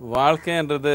வாழ்க்கைன்றது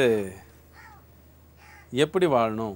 எப்படி வாழணும்?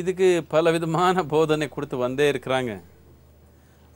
இதுக்கு பல விதமான போதனை கொடுத்து வந்தே இருக்கிறாங்க.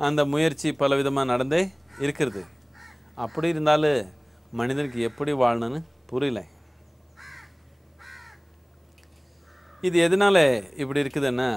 அந்த முயற்சி பல விதமாக நடந்தே இருக்கிறது. அப்படி இருந்தாலும் மனிதனுக்கு எப்படி வாழணும்னு புரியல. இது எதனால் இப்படி இருக்குதுன்னா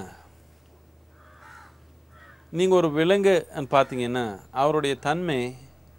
நீங்கள் ஒரு விலங்கு பார்த்தீங்கன்னா அவருடைய தன்மை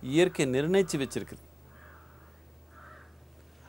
இயற்கை நிர்ணயித்து வச்சிருக்குது.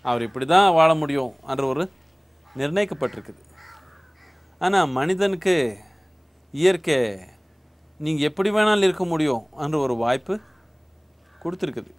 அவர் இப்படி தான் வாழ முடியும் என்ற ஒரு நிர்ணயிக்கப்பட்டிருக்குது. ஆனால் மனிதனுக்கு இயற்கை நீங்கள் எப்படி வேணாலும் இருக்க முடியும் என்ற ஒரு வாய்ப்பு கொடுத்துருக்குது.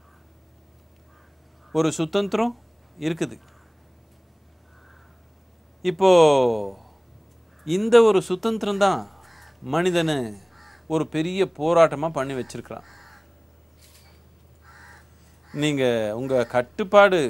ஒரு சுதந்திரம் இருக்குது. இப்போ இந்த ஒரு சுதந்திரம் தான் மனிதனை ஒரு பெரிய போராட்டமாக பண்ணி வச்சிருக்கிறான். நீங்கள் உங்கள் கட்டுப்பாடு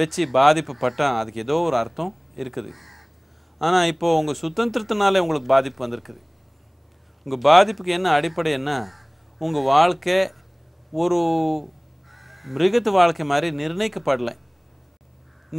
வச்சு பாதிப்பு பட்டால் அதுக்கு ஏதோ ஒரு அர்த்தம் இருக்குது. ஆனால் இப்போது உங்கள் சுதந்திரத்தினாலே உங்களுக்கு பாதிப்பு வந்திருக்குது. உங்கள் பாதிப்புக்கு என்ன அடிப்படை என்ன? உங்கள் வாழ்க்கை ஒரு மிருகத்து வாழ்க்கை மாதிரி நிர்ணயிக்கப்படலை.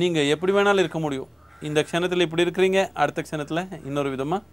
நீங்கள் எப்படி வேணாலும் இருக்க முடியும். இந்த க்ஷணத்தில் இப்படி இருக்கிறீங்க அடுத்த க்ஷணத்தில் இன்னொரு விதமாக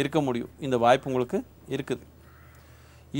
இருக்க முடியும். இந்த வாய்ப்பு உங்களுக்கு இருக்குது.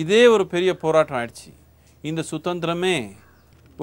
இதே ஒரு பெரிய போராட்டம் ஆயிடுச்சு. இந்த சுதந்திரமே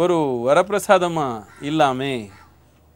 ஒரு வரப்பிரசாதமாக இல்லாமல்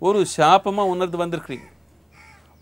ஒரு சாபமாக உணர்ந்து வந்திருக்கிறீங்க.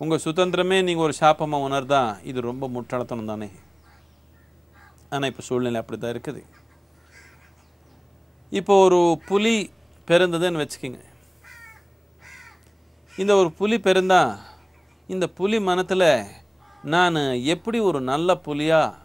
உங்கள் சுதந்திரமே நீங்கள் ஒரு சாபமாக உணர்ந்தா இது ரொம்ப முற்றளத்தனம் தானே? ஆனால் இப்போ சூழ்நிலை அப்படி தான் இருக்குது. இப்போ ஒரு புலி பிறந்ததுன்னு வச்சுக்கோங்க. இந்த ஒரு புலி பிறந்தா இந்த புலி மனத்தில் நான் எப்படி ஒரு நல்ல புலியாக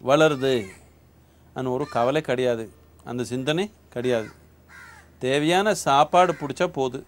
வளருது? அன்னு ஒரு கவலை கிடையாது. அந்த சிந்தனை கிடையாது. தேவையான சாப்பாடு பிடிச்சா போகுது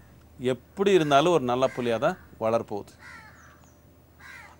எப்படி இருந்தாலும் ஒரு நல்ல புலியாக தான் வளரப்போகுது.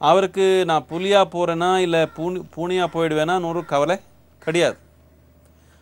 அவருக்கு நான் புலியாக போகிறேன்னா இல்லை பூனி பூனியாக போயிடுவேனான்னு ஒரு கவலை கிடையாது.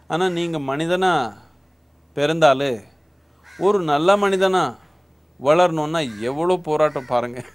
ஆனால் நீங்கள் மனிதனாக பிறந்தாலே ஒரு நல்ல மனிதனாக வளரணுன்னா எவ்வளோ போராட்டம் பாருங்கள்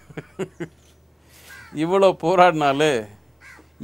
இவ்வளோ போராடினாலே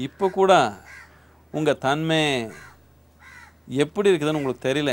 இப்போ கூட உங்கள் தன்மை எப்படி இருக்குதுன்னு உங்களுக்கு தெரியல.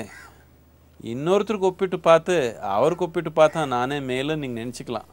இன்னொருத்தருக்கு ஒப்பிட்டு பார்த்து அவருக்கு ஒப்பிட்டு பார்த்தா நானே மேலே நீங்கள் நினச்சிக்கலாம்.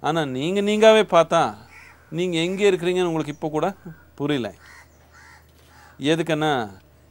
ஆனால் நீங்கள் நீங்காவே பார்த்தா நீங்கள் எங்கே இருக்கிறீங்கன்னு உங்களுக்கு இப்போ கூட புரியல. எதுக்குன்னா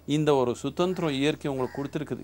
இந்த ஒரு சுதந்திரம் இயற்கை உங்களுக்கு கொடுத்துருக்குது.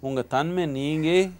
உங்கள் தன்மை நீங்கள்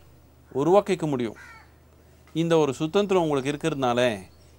உருவாக்கிக்க முடியும். இந்த ஒரு சுதந்திரம் உங்களுக்கு இருக்கிறதுனால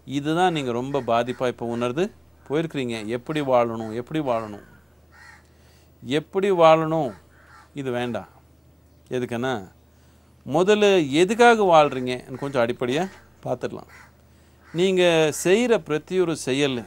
இதுதான் நீங்கள் ரொம்ப பாதிப்பாக இப்போ உணர்ந்து போயிருக்கிறீங்க. எப்படி வாழணும் எப்படி வாழணும்? எப்படி வாழணும்? இது வேண்டாம். எதுக்குன்னா முதல்ல எதுக்காக வாழ்கிறீங்கன்னு கொஞ்சம் அடிப்படையாக பார்த்துடலாம். நீங்கள் செய்கிற பிரதி ஒரு செயல்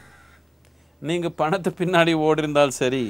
நீங்கள் பணத்தை பின்னாடி ஓடிருந்தால் சரி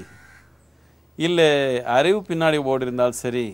இல்லை அறிவு பின்னாடி ஓடிருந்தால் சரி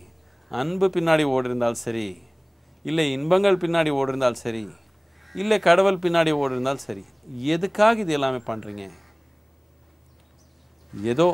அன்பு பின்னாடி ஓடிருந்தால் சரி இல்லை இன்பங்கள் பின்னாடி ஓடிருந்தால் சரி இல்லை கடவுள் பின்னாடி ஓடிருந்தால் சரி எதுக்காக இது எல்லாமே பண்ணுறீங்க ஏதோ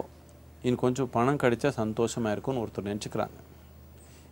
இன்னும் கொஞ்சம் பணம் கிடைச்சா சந்தோஷமாக இருக்கும்னு ஒருத்தர் நினச்சிக்கிறாங்க.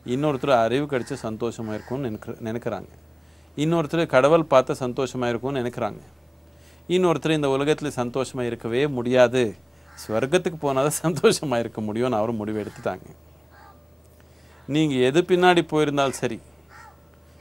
இன்னொருத்தர் அறிவு கிடைச்சா சந்தோஷமாக இருக்கும்னு நினைக்கிற நினைக்கிறாங்க. இன்னொருத்தர் கடவுள் பார்த்தா சந்தோஷமாக இருக்கும்னு நினைக்கிறாங்க. இன்னொருத்தர் இந்த உலகத்தில் சந்தோஷமாக இருக்கவே முடியாது. ஸ்வர்க்கத்துக்கு போனால் தான் சந்தோஷமாக இருக்க முடியும்னு அவரும் முடிவு எடுத்துட்டாங்க. நீங்கள் எது பின்னாடி போயிருந்தாலும் சரி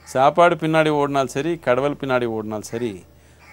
சாப்பாடு பின்னாடி ஓடினாலும் சரி கடவுள் பின்னாடி ஓடினாலும் சரி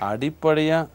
அடிப்படையாக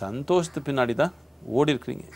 சந்தோஷத்து பின்னாடி தான் ஓடி இருக்கிறீங்க.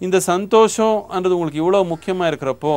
இந்த சந்தோஷம்ன்றது உங்களுக்கு இவ்வளோ முக்கியமாக இருக்கிறப்போ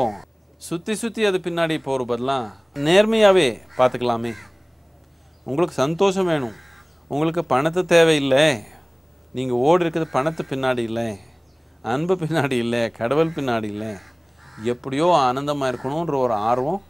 சுற்றி சுற்றி அது பின்னாடி போகிற பதிலாக நேர்மையாகவே பார்த்துக்கலாமே. உங்களுக்கு சந்தோஷம் வேணும். உங்களுக்கு பணத்தை தேவையில்லை நீங்கள் ஓடி இருக்கிறது பணத்து பின்னாடி இல்லை. அன்பு பின்னாடி இல்லை. கடவுள் பின்னாடி இல்லை. எப்படியோ ஆனந்தமாக இருக்கணுன்ற ஒரு ஆர்வம்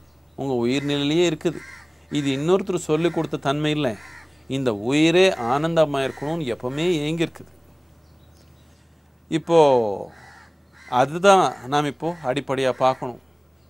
உங்கள் உயிர்நிலையிலேயே இருக்குது. இது இன்னொருத்தர் சொல்லி கொடுத்த தன்மை இல்லை. இந்த உயிரே ஆனந்தமாக இருக்கணும்னு எப்பவுமே ஏங்கியிருக்குது. இப்போது அதுதான் நாம் இப்போது அடிப்படையாக பார்க்கணும்.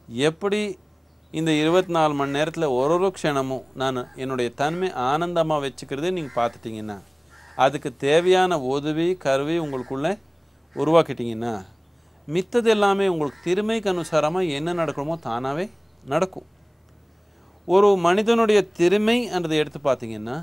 எப்படி இந்த இருபத்தி நாலு மணி நேரத்தில் ஒரு ஒரு க்ஷணமும் நான் என்னுடைய தன்மை ஆனந்தமாக வச்சுக்கிறதே நீங்கள் பார்த்துட்டிங்கன்னா அதுக்கு தேவையான உதவி கருவி உங்களுக்குள்ளே உருவாக்கிட்டிங்கன்னா மித்தது எல்லாமே உங்களுக்கு திறமைக்கு அனுசாரமாக என்ன நடக்கணுமோ தானாகவே நடக்கும். ஒரு மனிதனுடைய திறமைன்றதை எடுத்து பார்த்தீங்கன்னா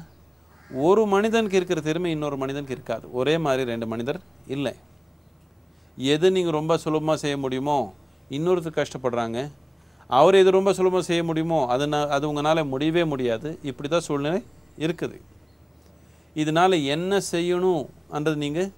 ஒரு மனிதனுக்கு இருக்கிற திறமை இன்னொரு மனிதனுக்கு இருக்காது. ஒரே மாதிரி ரெண்டு மனிதர் இல்லை. எது நீங்கள் ரொம்ப சுலபமாக செய்ய முடியுமோ இன்னொருத்தர் கஷ்டப்படுறாங்க. அவர் இது ரொம்ப சுலபமாக செய்ய முடியுமோ அது நான் அது உங்களால் முடியவே முடியாது. இப்படி தான் சூழ்நிலை இருக்குது. இதனால் என்ன செய்யணுன்றது நீங்கள்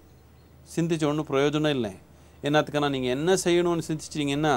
சிந்திச்ச ஒன்றும் பிரயோஜனம் இல்லை. என்னத்துக்குன்னா நீங்கள் என்ன செய்யணும்னு சிந்திச்சிட்டிங்கன்னா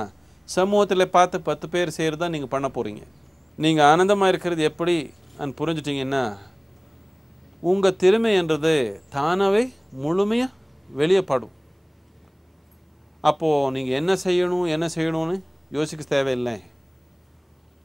சமூகத்தில் பார்த்து பத்து பேர் செய்கிறது தான் நீங்கள் பண்ண போகிறீங்க நீங்கள் ஆனந்தமாக இருக்கிறது எப்படி புரிஞ்சுட்டிங்கன்னா உங்கள் திறமைன்றது தானாகவே முழுமையாக வெளியே பாடும். அப்போது நீங்கள் என்ன செய்யணும் என்ன செய்யணும்னு யோசிக்க தேவையில்லை.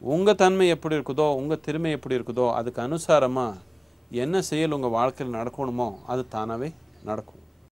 உங்கள் தன்மை எப்படி இருக்குதோ உங்கள் திறமை எப்படி இருக்குதோ அதுக்கு அனுசாரமாக என்ன செயல் உங்கள் வாழ்க்கையில் நடக்கணுமோ அது தானாகவே நடக்கும்.